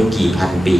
รู้กี่พันปี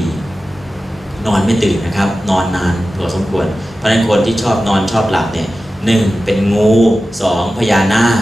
นอนไม่ตื่นนะครับ นอนนานพอสมควร เพราะฉะนั้นคนที่ชอบนอนชอบหลับเนี่ยหนึ่งเป็นงูสองพญานาค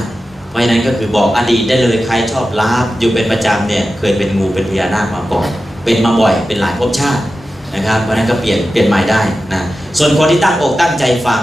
เพราะฉะนั้นก็คือบอกอดีตได้เลยใครชอบลาบอยู่เป็นประจำเนี่ยเคยเป็นงูเป็นพญานาคมาก่อน เป็นมาบ่อยเป็นหลายภพชาตินะครับเพราะฉะนั้นก็เปลี่ยนเปลี่ยนใหม่ได้นะส่วนคนที่ตั้งอกตั้งใจฟัง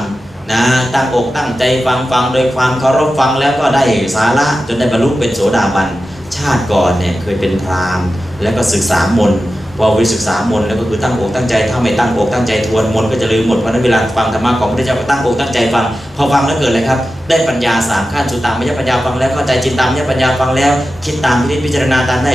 นะตั้งอกตั้งใจฟังฟังโดยความเคารพฟังแล้วก็ได้สาระจนได้บรรลุเป็นโสดาบันชาติก่อนเนี่ยเคยเป็นพราหมณ์ แล้วก็ศึกษามนพอวิศึกษามนแล้วก็คือตั้งอกตั้งใจถ้าไม่ตั้งอกตั้งใจทวนมนก็จะลืมหมดเพราะนั้นเวลาฟังธรรมะของพระพุทธเจ้าก็ตั้งอกตั้งใจฟังพอฟังแล้วเกิดอะไรครับ ได้ปัญญาสามขั้นสุตตามยปัญญาฟังแล้วเข้าใจจินตามยปัญญาฟังแล้ว คิดตามพิจิตพิจารณาตามได้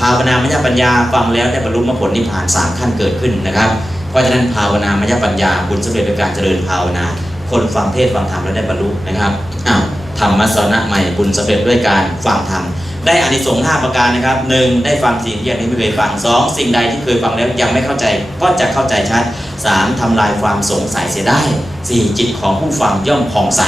ภาวนามยปัญญาฟังแล้วได้บรรลุมรรคผลนิพพานสามขั้นเกิดขึ้นนะครับเพราะฉะนั้นภาวนามยปัญญาบุญสำเร็จโดยการเจริญภาวนา คนฟังเทศฟังธรรมแล้วได้บรรลุนะครับอ้าวธรรมสรณะใหม่บุญสำเร็จด้วยการฟังธรรม ได้อานิสงส์ห้าประการนะครับหนึ่งได้ฟังสิ่งที่ยังไม่เคยฟังสองสิ่งใดที่เคยฟังแล้วยังไม่เข้าใจก็จะเข้าใจชัดสามทำลายความสงสัยเสียได้สี่จิตของผู้ฟังย่อมผ่องใส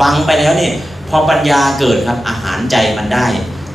ฟังไปแล้วนี่พอปัญญาเกิดครับอาหารใจมันได้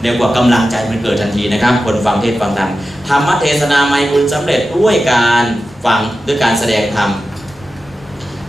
เรียกว่ากำลังใจมันเกิดทันทีนะครับ คนฟังเทศฟังธรรมธรรมเทศนาไม่บุญสำเร็จด้วยการฟังด้วยการแสดงธรรม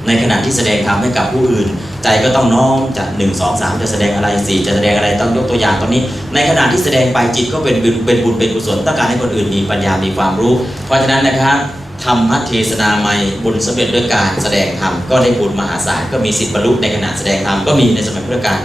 ในขณะที่แสดงธรรมให้กับผู้อื่น ใจก็ต้องน้อมจะหนึ่งสองสามจะแสดงอะไรสี่จะแสดงอะไรต้องยกตัวอย่างตอนนี้ ในขณะที่แสดงไปจิตก็เป็นบุญเป็นบุญเป็นกุศลต้องการให้คนอื่นมีปัญญามีความรู้ เพราะฉะนั้นนะครับธรรมเทศนาใหม่บุญสำเร็จด้วยการแสดงธรรมก็ได้บุญมหาศาลก็มีสิทธิบรรลุในขณะแสดงธรรมก็มีในสมัยพุทธกาล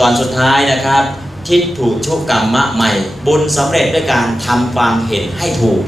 ตอนสุดท้ายนะครับ ทิฏถูกโชคกรรมะใหม่ บุญสำเร็จด้วยการทำความเห็นให้ถูก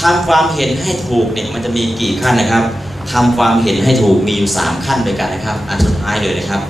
ทำความเห็นให้ถูกเนี่ยมันจะมีกี่ขั้นนะครับ ทำความเห็นให้ถูกมีอยู่ 3 ขั้นด้วยกันนะครับ อันสุดท้ายเลยนะครับ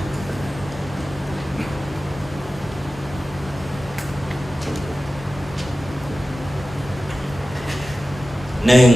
หนึ่ง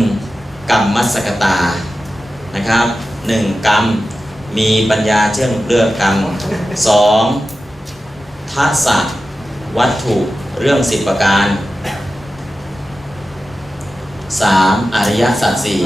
กรรมมัสกตานะครับหนึ่งกรรมมีปัญญาเชื่องเรื่องกรรมสองทัศะวัตถุเรื่องสิบประการสามอริยสัจสี่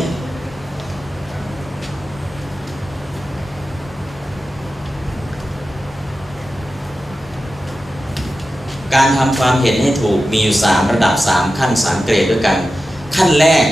การทำความเห็นให้ถูกมีอยู่สามระดับสามขั้นสามเกรดด้วยกัน ขั้นแรก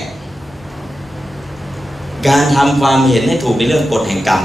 การทำความเห็นให้ถูกในเรื่องกฎแห่งกรรม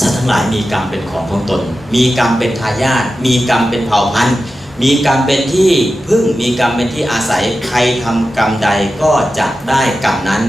สัตว์ทั้งหลายมีกรรมเป็นของของตน มีกรรมเป็นทายาทมีกรรมเป็นเผ่าพันธุ์มีกรรมเป็นที่พึ่งมีกรรมเป็นที่อาศัยใครทำกรรมใดก็จะได้กรรมนั้น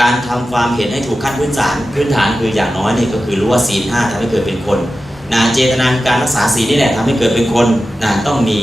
การทำความเห็นให้ถูกขั้นพื้นฐานพื้นฐานคืออย่างน้อยนี่ก็คือรู้ว่าศีลห้าทำให้เกิดเป็นคน นะเจตนาการรักษาศีลนี่แหละทำให้เกิดเป็นคนนะต้องมี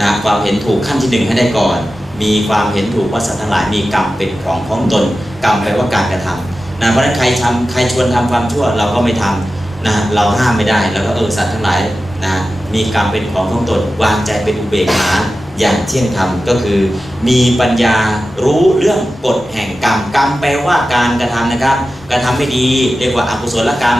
นะความเห็นถูกขั้นที่หนึ่งให้ได้ก่อน มีความเห็นถูกว่าสัตว์ทั้งหลายมีกรรมเป็นของของตน กรรมแปลว่าการกระทำนะเพราะฉะนั้นใครทำใครชวนทำความชั่วเราก็ไม่ทำนะเราห้ามไม่ได้แล้วก็เออสัตว์ทั้งหลายนะมีกรรมเป็นของของตน วางใจเป็นอุเบกขาอย่างเที่ยงธรรมก็คือ มีปัญญารู้เรื่องกฎแห่งกรรมกรรมแปลว่าการกระทำนะครับกระทำไม่ดีเรียกว่าอกุศลกรรม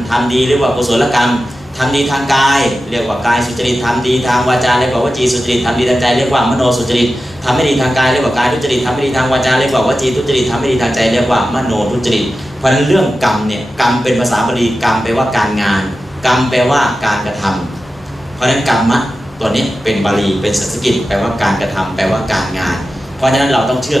ทำดีเรียกว่ากุศลกรรม ทำดีทางกาย เรียกว่ากายสุจริตทำดีทางวาจาเรียกว่าวจีสุจริตทำดีทางใจเรียกว่ามโนสุจริตทำไม่ดีทางกายเรียกว่ากายทุจริตทำไม่ดีทางวาจาเรียกว่าวจีทุจริตทำไม่ดีทางใจเรียกว่ามโนทุจริต เพราะฉะนั้นเรื่องกรรมเนี่ยกรรมเป็นภาษาบาลีกรรมแปลว่าการงาน กรรมแปลว่าการกระทำเพราะฉะนั้นกรรมะตัวนี้เป็นบาลีเป็นสันสกฤตแปลว่าการกระทำแปลว่าการงาน เพราะฉะนั้นเราต้องเชื่อ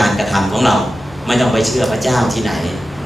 การกระทำของเรา ไม่ต้องไปเชื่อพระเจ้าที่ไหน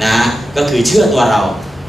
นะก็คือเชื่อตัวเรา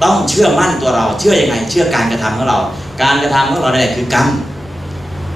ต้องเชื่อมั่นตัวเรา เชื่อยังไง เชื่อการกระทำของเรา การกระทำของเราเนี่ยคือกรรม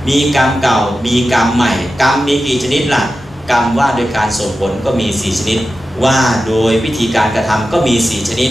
มีกรรมเก่า มีกรรมใหม่ กรรมมีกี่ชนิดล่ะ กรรมว่าโดยการส่งผลก็มี 4 ชนิด ว่าโดยวิธีการกระทำก็มี 4 ชนิด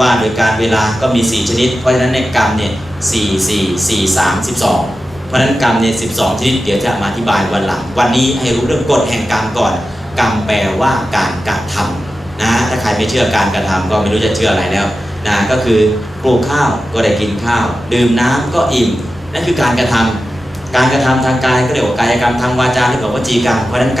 ว่าโดยการเวลาก็มี 4 ชนิด เพราะฉะนั้นในกรรมเนี่ย4 4 4 3 12เพราะฉะนั้นกรรมเนี่ย12ชนิดเดี๋ยวจะมาอธิบายวันหลัง วันนี้ให้รู้เรื่องกฎแห่งกรรมก่อน กรรมแปลว่าการกระทำนะ ถ้าใครไม่เชื่อการกระทำก็ไม่รู้จะเชื่ออะไรแล้ว นะก็คือปลูกข้าวก็ได้กินข้าว ดื่มน้ำก็อิ่มนั่นคือการกระทำการกระทำทางกายก็เรียกว่ากายกรรมทางวาจาเรียกว่าวจีกรรมเพราะนั้นก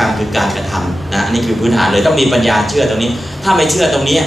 รรมคือการกระทำนะอันนี้คือพื้นฐานเลยต้องมีปัญญาเชื่อตรงนี้ ถ้าไม่เชื่อตรงนี้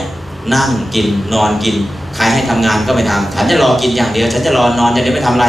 นั่งกินนอนกินใครให้ทำงานก็ไม่ทำฉันจะรอกินอย่างเดียว ฉันจะรอนอนอย่างเดียวไม่ทำอะไร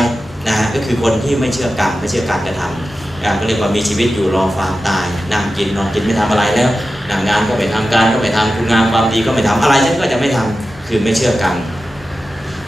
นะก็คือคนที่ไม่เชื่อกรรมไม่เชื่อการกระทำอ่าก็เรียกว่ามีชีวิตอยู่รอความตาย นั่งกินนอนกินไม่ทำอะไรแล้วนะงานก็ไม่ทำการก็ไม่ทำคุณงามความดีก็ไม่ทำอะไรฉันก็จะไม่ทำ คือไม่เชื่อกรรม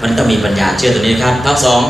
มันต้องมีปัญญาเชื่อตัวนี้นะครับข้อสอง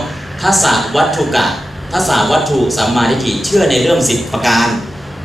ทัศวัตถุกะทัศวัตถุสัมมาทิฏฐิเชื่อในเรื่องสิบประการ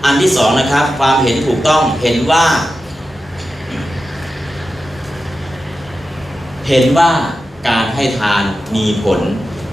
อันที่สองนะครับ ความเห็นถูกต้องเห็นว่า เห็นว่าการให้ทานมีผล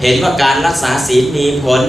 เห็นว่าการรักษาศีลมีผล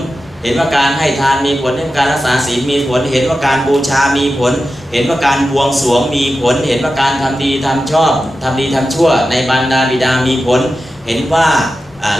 เห็นว่าการให้ทานมีผลเห็นการรักษาศีลมีผล เห็นว่าการบูชามีผล เห็นว่าการบวงสรวงมีผล เห็นว่าการทำดีทำชอบทำดีทำชั่ว ในบรรดาบิดามีผล เห็นว่า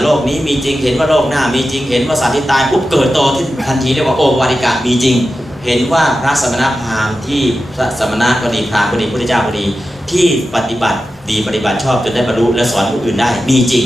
โลกนี้มีจริง เห็นว่าโลกหน้ามีจริง เห็นว่าสัตว์ที่ตายปุ๊บเกิดโตที่ทันทีเรียกว่าโอวาริกะมีจริง เห็นว่าพระสมณพราหมณ์ที่พระสมณะก็ดีพราหมณ์ก็ดีพุทธเจ้าก็ดีที่ปฏิบัติดีปฏิบัติชอบจนได้บรรลุและสอนผู้อื่นได้มีจริง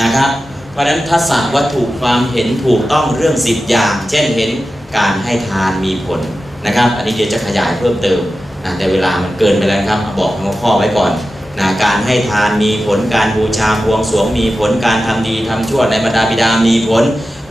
นะครับ เพราะฉะนั้นทัศนวัตถุความเห็นถูกต้องเรื่องสิบอย่าง เช่นเห็นการให้ทานมีผลนะครับ อันนี้เดี๋ยวจะขยายเพิ่มเติมนะแต่เวลามันเกินไปแล้วครับบอกหัวข้อไว้ก่อนนะการให้ทานมีผลการบูชาบวงสรวงมีผลการทำดีทำชั่วในบรรดาบิดามีผล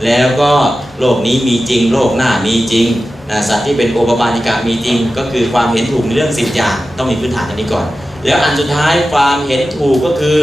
แล้วก็โลกนี้มีจริงโลกหน้ามีจริงนะสัตว์ที่เป็นโอปปาติกะมีจริง ก็คือความเห็นถูกในเรื่องสิบอย่างต้องมีพื้นฐานอันนี้ก่อน แล้วอันสุดท้ายความเห็นถูกก็คือ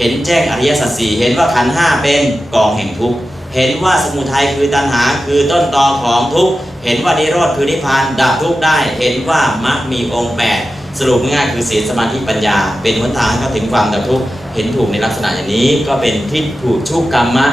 เห็นแจ้งอริยสัจสี่เห็นว่าขันห้าเป็นกองแห่งทุกข์เห็นว่าสมุทัยคือตัณหาคือต้นตอของทุกข์เห็นว่านิโรธคือนิพพานดับทุกข์ได้ เห็นว่ามรรคมีองค์แปดสรุปง่ายคือศีลสมาธิปัญญา เป็นหนทางให้เขาถึงความดับทุกข์เห็นถูกในลักษณะอย่างนี้ก็เป็นทิฏฐุชุกกรรมะ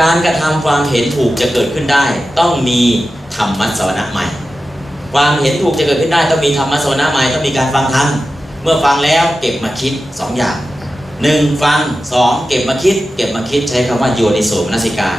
การกระทำความเห็นถูกจะเกิดขึ้นได้ ต้องมีธรรมะสวนะใหม่ ความเห็นถูกจะเกิดขึ้นได้ต้องมีธรรมะสวนะใหม่ต้องมีการฟังธรรมเมื่อฟังแล้วเก็บมาคิดสองอย่าง หนึ่งฟังสองเก็บมาคิด เก็บมาคิดใช้คำว่าโยนิโสมนสิการ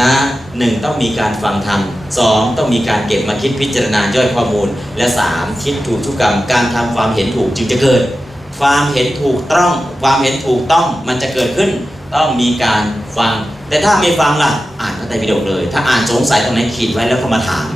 นะหนึ่งต้องมีการฟังธรรมสองต้องมีการเก็บมาคิดพิจารณาย่อยข้อมูล และสามคิดถูกทุกกรรมการทำความเห็นถูกจึงจะเกิด ความเห็นถูกต้อง ความเห็นถูกต้องมันจะเกิดขึ้น ต้องมีการฟัง แต่ถ้าไม่ฟังล่ะ อ่านพระไตรปิฎกเลย ถ้าอ่านสงสัยตรงไหนขีดไว้แล้วก็มาถาม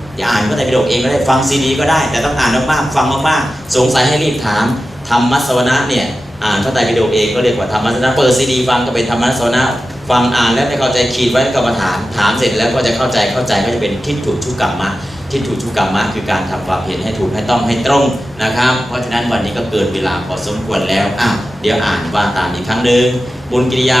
อย่าอ่านพระไตรปิฎกเองก็ได้ฟังซีดีก็ได้ แต่ต้องอ่านมากๆฟังมากๆสงสัยให้รีบถามธรรมมัสวนะเนี่ย อ่านพระไตรปิฎกเองก็เรียกว่าธรรมมัสวนะเปิดซีดีฟังก็เป็นธรรมมัสวนะฟังอ่านแล้วไม่เข้าใจขีดไว้ก็มาถามถามเสร็จแล้วก็จะเข้าใจเข้าใจก็จะเป็นทิฏฐุชุกกรรมะทิฏฐุชุกกรรมะคือการทำความเห็นให้ถูกให้ต้องให้ตรงนะครับ เพราะฉะนั้นวันนี้ก็เกินเวลาพอสมควรแล้วอะเดี๋ยวอ่านว่าตามอีกครั้งหนึ่งบุญกิริยา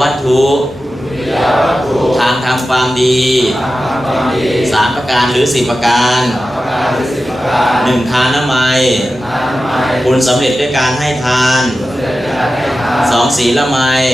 วัตถุทางทำความดี สามประการหรือสี่ประการหนึ่งทานน้ำไมยบุญสำเร็จด้วยการให้ทาน สองศีลละไมย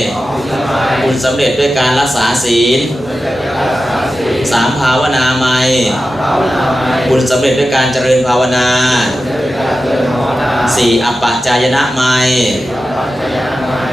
บุญสำเร็จด้วยการรักษาศีลสามภาวนาไมยบุญสำเร็จด้วยการเจริญภาวนาสี่อัปปะจายนะไมย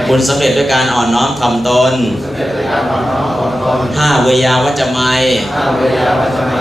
บุญสำเร็จด้วยการอ่อนน้อมถ่อมตนห้าเวยาวัจจะไมย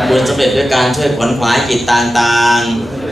บุญสำเร็จด้วยการช่วยขวนขวายกิจต่างๆ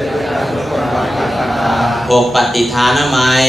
หกปฏิทานไมย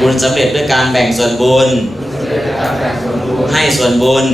บุญสำเร็จด้วยการแบ่งส่วนบุญ ให้ส่วนบุญ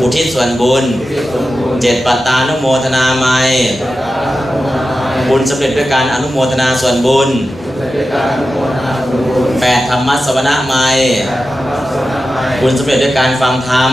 อุทิศส่วนบุญ เจ็ดปัตตานุโมทนาไมยบุญสำเร็จด้วยการอนุโมทนาส่วนบุญแปดธรรมะสวนะไมยบุญสำเร็จด้วยการฟังธรรม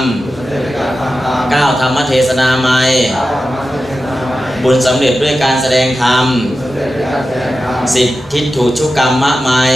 เก้าธรรมเทศนาไมยบุญสำเร็จด้วยการแสดงธรรม สิบทิฏฐุชุกกรรมะไมย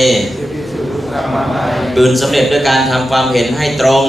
บุญสำเร็จด้วยการทำความเห็นให้ตรง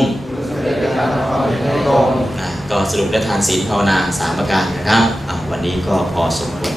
นะก็สรุปได้ทานศีลภาวนาสามประการนะครับอะวันนี้ก็พอสมควร